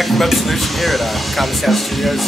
Zak from Absolution here at uh, Karma Sound Studios.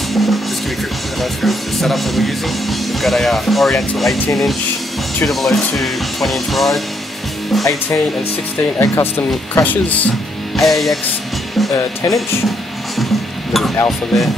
Just give you a quick run through the setup that we're using. We've got a uh, Oriental 18 inch 2002 20 inch ride, 18 and 16 A custom crushes, AAX uh, 10 inch, little alpha there.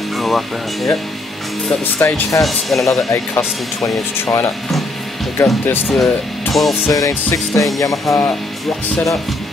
I like that. Yep. Got the stage hats and another A custom 20 inch China. We've got this the 12, 13, 16 Yamaha rock setup.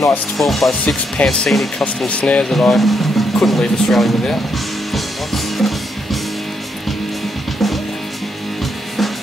Nice 12 by 6 Pansini custom snare that I couldn't leave Australia without.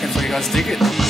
Hopefully you guys dig it.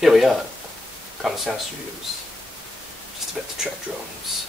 Here we are, Karma Sound Studios. Just about to track drums.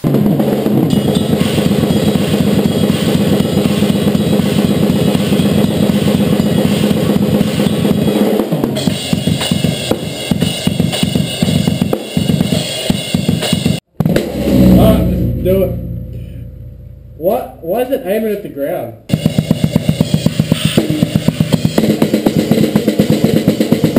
Oh, just do it. What? Why is it aiming at the ground?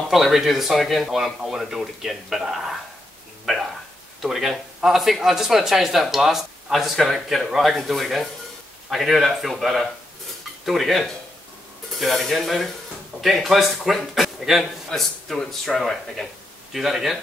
I'll probably redo the song again. I want to, I want to do it again, better, uh, better. Uh, do it again. I think I just want to change that blast. I just gotta get it right. I can do it again. I can do that feel better. Do it again. Do that again, maybe. I'm getting close to quitting. again. Let's do it straight away. Again. Do that again.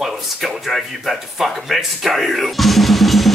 I to skull drag you back to fucking Mexico, you little.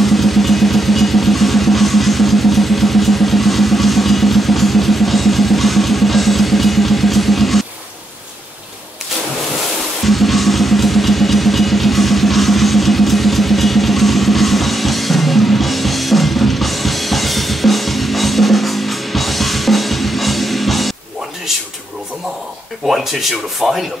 One tissue to find them.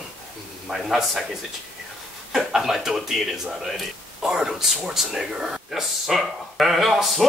My nutsack is itchy. I might do theaters already. Arnold Schwarzenegger. Yes, sir. And I say,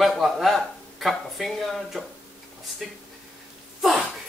wet like that, cut my finger, Drop my stick. Fuck!